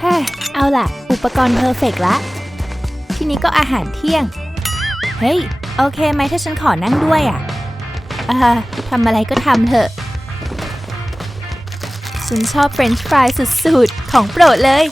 เฮ้เอาล่ะ อุปกรณ์เพอร์เฟกต์ละ ทีนี้ก็อาหารเที่ยง เฮ้ย โอเคไหมถ้าฉันขอนั่งด้วยอะอ่าทำอะไรก็ทำเถอะฉันชอบเฟรนช์ฟรายสุดๆ ของโปรดเลย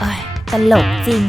เอ้ยตลกจริง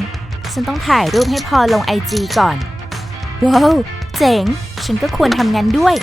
ฉันต้องถ่ายรูปให้พอลงไอจีก่อน ว้าว เจ๋ง ฉันก็ควรทำงานด้วย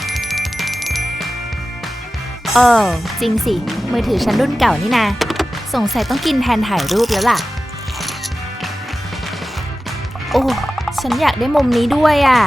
เออจริงสิ มือถือฉันรุ่นเก่านี่นา สงสัยต้องกินแทนถ่ายรูปแล้วล่ะ โอ้ ฉันอยากได้มุมนี้ด้วยอะ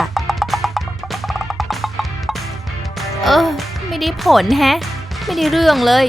เออ ไม่ได้ผลแฮะ ไม่ได้เรื่องเลย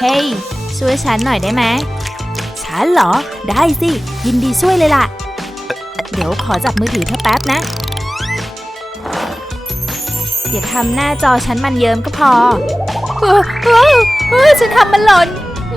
เฮ้ยช่วยฉันหน่อยได้ไหมฉันเหรอ ได้สิ ยินดีช่วยเลยล่ะ เดี๋ยวขอจับมือถือเธอแป๊บนะอย่าทำหน้าจอฉันมันเยิ้มก็พอ เออเออเออฉันทำมันหล่น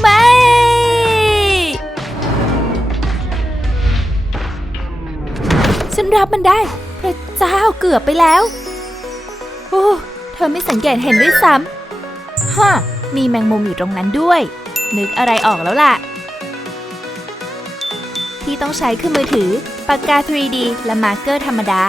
ไม่ ฉันรับมันได้ พระเจ้าเกือบไปแล้ว โอ้ เธอไม่สังเกตเห็นด้วยซ้ำฮะมีแมงมุมอยู่ตรงนั้นด้วย นึกอะไรออกแล้วล่ะ ที่ต้องใช้คือมือถือ ปากกา 3D และมาร์กเกอร์ธรรมดา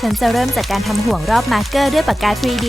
ฉันจะเริ่มจากการทำห่วงรอบมาร์กเกอร์ด้วยปากกา 3D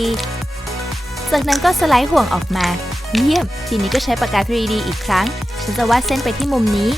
จากนั้นก็สไลด์ห่วงออกมา เยี่ยม ทีนี้ก็ใช้ปากกา 3D อีกครั้ง ฉันจะวาดเส้นไปที่มุมนี้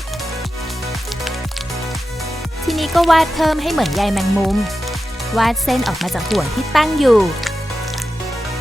ทีนี้ก็วาดเพิ่มให้เหมือนใยแมงมุม วาดเส้นออกมาจากห่วงที่ตั้งอยู่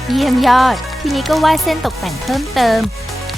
เยี่ยมยอด ทีนี้ก็วาดเส้นตกแต่งเพิ่มเติม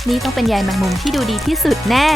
นี่ต้องเป็นใยแมงมุมที่ดูดีที่สุดแน่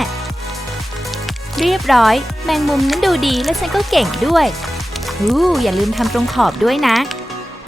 เรียบร้อย แมงมุมนั้นดูดีและฉันก็เก่งด้วยอู้อย่าลืมทำตรงขอบด้วยนะ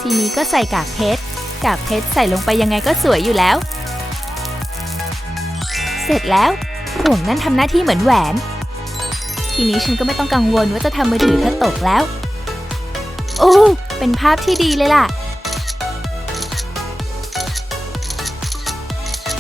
ทีนี้ก็ใส่กากเพชร กากเพชรใส่ลงไปยังไงก็สวยอยู่แล้ว เสร็จแล้วห่วงนั้นทำหน้าที่เหมือนแหวน ทีนี้ฉันก็ไม่ต้องกังวลว่าจะทำมือถือเธอตกแล้ว โอ้เป็นภาพที่ดีเลยล่ะ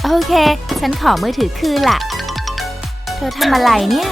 โอเค ฉันขอมือถือคืนล่ะ เธอทำอะไรเนี่ย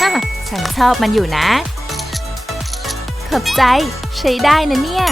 ฮะฉันชอบมันอยู่นะ ขอบใจ ใช้ได้นะเนี่ย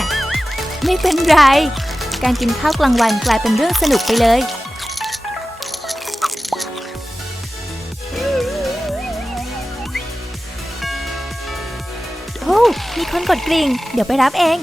ไม่เป็นไร การกินข้าวกลางวันกลายเป็นเรื่องสนุกไปเลย โอ้ มีคนกดกริ่ง เดี๋ยวไปรับเอง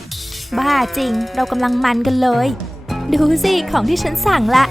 บ้าจริง เรากำลังมันกันเลย ดูสิ ของที่ฉันสั่งละ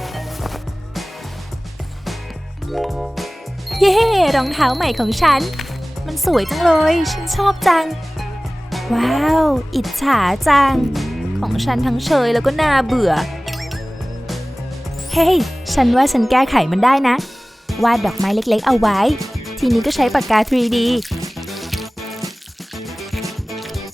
เย้ รองเท้าใหม่ของฉัน มันสวยจังเลย ฉันชอบจัง ว้าว อิจฉาจัง ของฉันทั้งเชยแล้วก็น่าเบื่อ เฮ้ยฉันว่าฉันแก้ไขมันได้นะ วาดดอกไม้เล็กๆ เอาไว้ ทีนี้ก็ใช้ปากกา 3D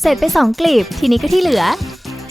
เสร็จไปสองกลีบ ทีนี้ก็ที่เหลือ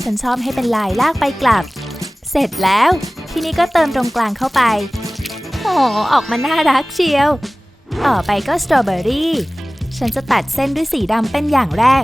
ฉันชอบให้เป็นลายลากไปกลับ เสร็จแล้ว ทีนี้ก็เติมตรงกลางเข้าไปโอ้ออกมาน่ารักเชียว ต่อไปก็สตรอเบอรี่ ฉันจะตัดเส้นด้วยสีดำเป็นอย่างแรก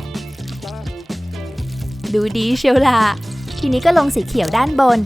ดูดีเชียวล่ะ ทีนี้ก็ลงสีเขียวด้านบน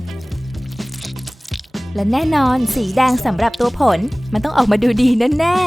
และแน่นอนสีแดงสำหรับตัวผล มันต้องออกมาดูดีแน่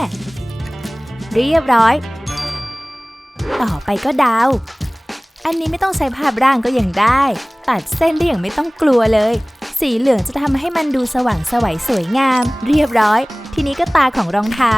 ๆเรียบร้อย ต่อไปก็ดาว อันนี้ไม่ต้องใช้ภาพร่างก็ยังได้ ตัดเส้นได้อย่างไม่ต้องกลัวเลย สีเหลืองจะทำให้มันดูสว่างสวัยสวยงาม เรียบร้อย ทีนี้ก็ตาของรองเท้า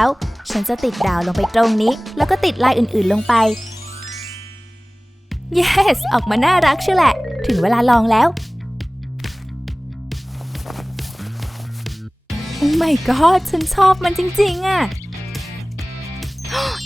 ฉันจะติดดาวลงไปตรงนี้ แล้วก็ติดลายอื่นๆลงไป yes ออกมาน่ารักใช่แหละ ถึงเวลาลองแล้ว โอ้ my god ฉันชอบมันจริง ๆอะ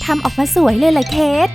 ทำออกมาสวยเลยล่ะเคท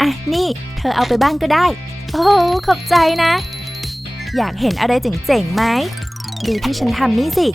อะ นี่ เธอเอาไปบ้างก็ได้ โอ้ขอบใจนะ อยากเห็นอะไรเจ๋งๆไหม ดูที่ฉันทำนี่สิ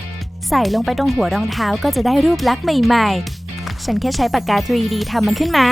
ใส่ลงไปตรงหัวรองเท้าก็จะได้รูปลักษณ์ใหม่ๆ ฉันแค่ใช้ปากกา 3D ทำมันขึ้นมา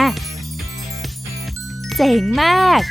เจ๋งมาก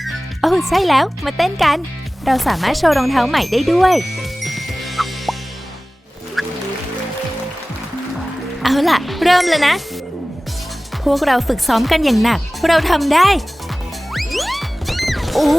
โอ้ใช่แล้วมาเต้นกัน เราสามารถโชว์รองเท้าใหม่ได้ด้วย เอาล่ะ เริ่มเลยนะ พวกเราฝึกซ้อมกันอย่างหนัก เราทำได้โอ้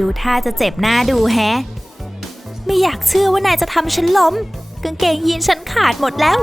ดูท่าจะเจ็บหน้าดูแฮะ ไม่อยากเชื่อว่านายจะทำฉันล้ม กางเกงยีนฉันขาดหมดแล้ว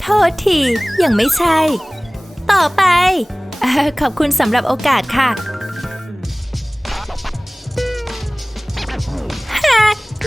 โทษทียังไม่ใช่ ต่อไปอขอบคุณสำหรับโอกาสค่ะ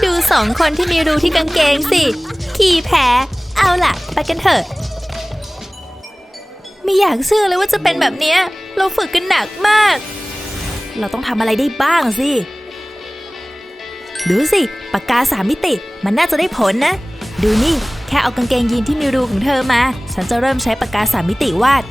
ดูสองคนที่มีรูที่กางเกงสิ ขี้แพ้ เอาล่ะ ไปกันเถอะ ไม่อยากเชื่อเลยว่าจะเป็นแบบนี้ เราฝึกกันหนักมาก เราต้องทำอะไรได้บ้างสิ ดูสิปากกาสามมิติ มันน่าจะได้ผลนะ ดูนี่ แค่เอากางเกงยีนที่มีรูของเธอมา ฉันจะเริ่มใช้ปากกาสามมิติวาด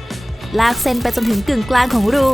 ลากเส้นไปจนถึงกึ่งกลางของรู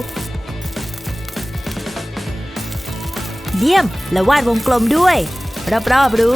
เยี่ยม แล้ววาดวงกลมด้วย รอบๆรู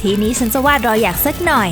ทีนี้ฉันจะวาดรอยหยักสักหน่อย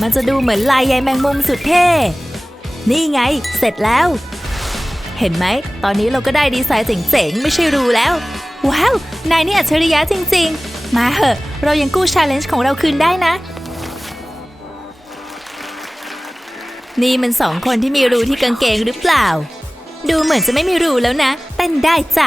มันจะดูเหมือนลายใยแมงมุมสุดเท่ นี่ไง เสร็จแล้ว เห็นไหม ตอนนี้เราก็ได้ดีไซน์เจ๋งๆ ไม่ใช่รูแล้ว ว้าว นายนี่อัจฉริยะจริง ๆ มาเหอะ เรายังกู้ชาเลนจ์ของเราคืนได้นะ นี่มันสองคนที่มีรูที่กางเกงหรือเปล่า ดูเหมือนจะไม่มีรูแล้วนะ เต้นได้จ้ะ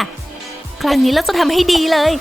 ครั้งนี้เราจะทำให้ดีเลย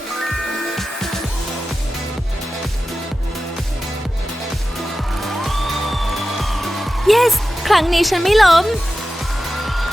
yes ครั้งนี้ฉันไม่ล้ม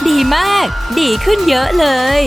ดีมาก ดีขึ้นเยอะเลย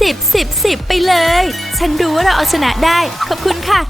สิบสิบสิบไปเลย ฉันรู้ว่าเราเอาชนะได้ ขอบคุณค่ะ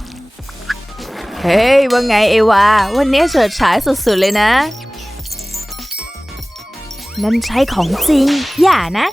เฮ้ย ว่าไงเอวา วันนี้เฉิดฉายสุดๆเลยนะ นั่นใช่ของจริง อย่านะ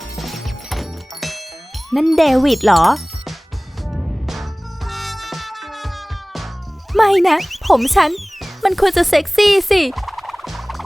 นั่นเดวิดเหรอ ไม่นะ ผมฉัน มันควรจะเซ็กซี่สิ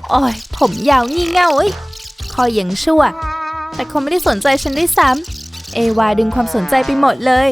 โอ้ยผมยาวงี่เง่าเอ้ยคอยยังชั่ว แต่เขาไม่ได้สนใจฉันด้วยซ้ำเอวาดึงความสนใจไปหมดเลย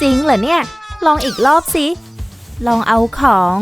จริงเหรอเนี่ย ลองอีกรอบสิ ลองเอาของ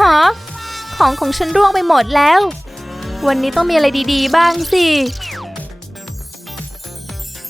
ฮะของของฉันร่วงไปหมดแล้ว วันนี้ต้องมีอะไรดีๆ บ้างสิ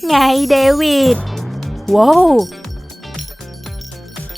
ไงเดวิด ว้าว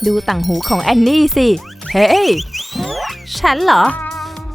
ดูต่างหูของแอนนี่สิ เฮ้ย ฉันเหรอ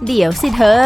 เดี๋ยวสิเธอ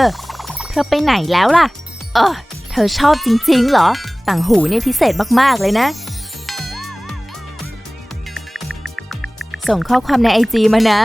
เธอไปไหนแล้วล่ะ เออเธอชอบจริงๆเหรอ ต่างหูเนี่ยพิเศษมากๆเลยนะ ส่งข้อความในไอจีมานะ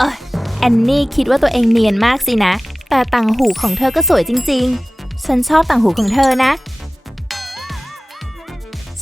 เออแอนนี่คิดว่าตัวเองเนียนมากสินะ แต่ต่างหูของเธอก็สวยจริง ๆ ฉันชอบต่างหูของเธอนะ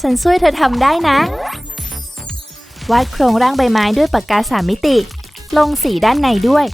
ฉันช่วยเธอทำได้นะ วาดโครงร่างใบไม้ด้วยปากกาสามมิติ ลงสีด้านในด้วย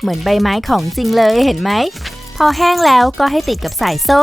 เหมือนใบไม้ของจริงเลยเห็นไหม พอแห้งแล้วก็ให้ติดกับสายโซ่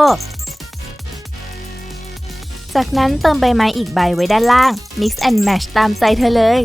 จากนั้นเติมใบไม้อีกใบไว้ด้านล่าง mix and match ตามใจเธอเลย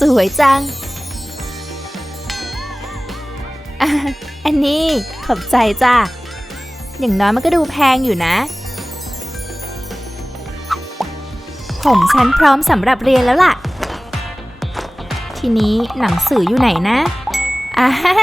สวยจัง อันนี้ ขอบใจจ้าอย่างน้อยมันก็ดูแพงอยู่นะ ผมฉันพร้อมสำหรับเรียนแล้วล่ะ ทีนี้หนังสืออยู่ไหนนะอ่าฮะ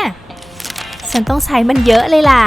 ฉันต้องใช้มันเยอะเลยล่ะ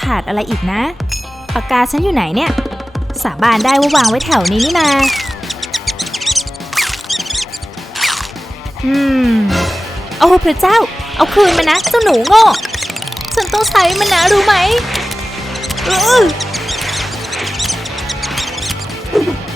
ขาดอะไรอีกนะ ปากกาฉันอยู่ไหนเนี่ย สาบานได้ว่าวางไว้แถวนี้นี่นา อืม โอ้พระเจ้า เอาคืนมานะ เจ้าหนูโง่ ฉันต้องใช้มันนะรู้ไหมออ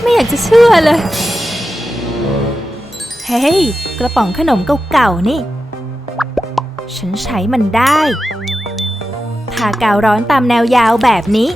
ไม่อยากจะเชื่อเลย เฮ้ย กระป๋องขนมเก่าๆนี่ ฉันใช้มันได้ทากาวร้อนตามแนวยาวแบบนี้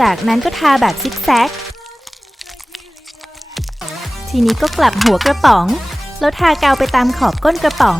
จากนั้นก็ทาแบบซิกแซก ทีนี้ก็กลับหัวกระป๋อง แล้วทากาวไปตามขอบก้นกระป๋อง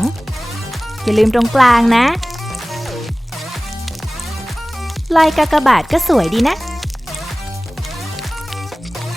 อย่าลืมตรงกลางนะ ลายกากบาทก็สวยดีนะ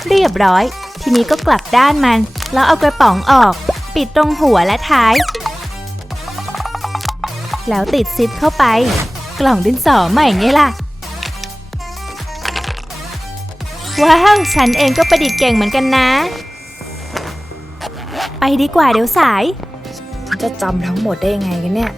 เรียบร้อย ทีนี้ก็กลับด้านมัน แล้วเอากระป๋องออก ปิดตรงหัวและท้าย แล้วติดซิปเข้าไป กล่องดินสอใหม่ไงล่ะ ว้าว ฉันเองก็ประดิษฐ์เก่งเหมือนกันนะ ไปดีกว่าเดี๋ยวสาย ฉันจะจำทั้งหมดได้ยังไงกันเนี่ย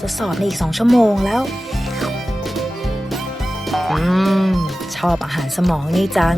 จะสอบในอีกสองชั่วโมงแล้ว อืม ชอบอาหารสมองนี่จัง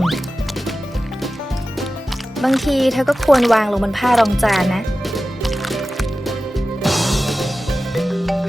บางทีเธอก็ควรวางลงบนผ้ารองจานนะ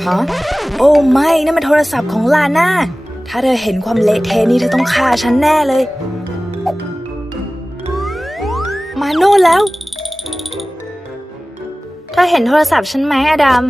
ฮะโอ้ไม่นั่นมันโทรศัพท์ของลาน่า ถ้าเธอเห็นความเละเทะนี้เธอต้องฆ่าฉันแน่เลย มาโน่นแล้วเธอเห็นโทรศัพท์ฉันไหมอดัม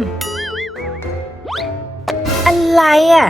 อะไรอะ่ะ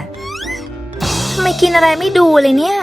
ทำไมกินอะไรไม่ดูเลยเนี่ย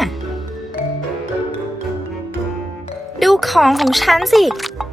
ดูของของฉันสิ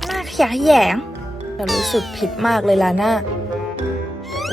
หน้าขยะแขยงเรารู้สึกผิดมากเลยล่ะน่า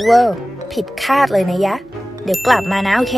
เว้าวผิดคาดเลยนะยะ เดี๋ยวกลับมานะโอเค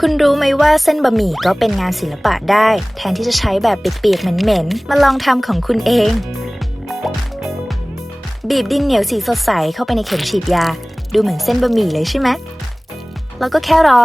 คุณรู้ไหมว่าเส้นบะหมี่ก็เป็นงานศิลปะได้ แทนที่จะใช้แบบเปียกๆเหม็นๆ มาลองทำของคุณเอง บีบดินเหนียวสีสดใสเข้าไปในเข็มฉีดยา ดูเหมือนเส้นบะหมี่เลยใช่ไหมแล้วก็แค่รอ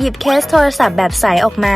หยิบเคสโทรศัพท์แบบใสออกมา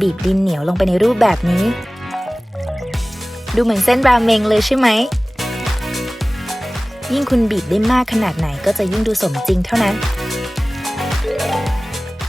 บีบดินเหนียวลงไปในรูปแบบนี้ ดูเหมือนเส้นราเมงเลยใช่ไหม ยิ่งคุณบีบได้มากขนาดไหนก็จะยิ่งดูสมจริงเท่านั้น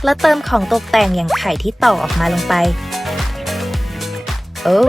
แล้วเติมของตกแต่งอย่างไข่ที่ต่อออกมาลงไป โอ้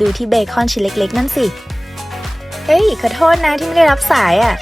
ดูที่เบคอนชิ้นเล็กๆ นั่นสิ เฮ้ย ขอโทษนะที่ไม่ได้รับสายอะ่ะ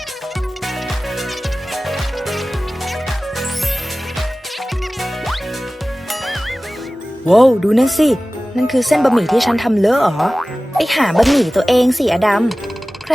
ว้าว ดูนั่นสิ นั่นคือเส้นบะหมี่ที่ฉันทำเลอะหรอ ไปหาบะหมี่ตัวเองสิอดัม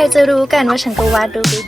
ใครจะรู้กันว่าฉันก็วาดรูปได้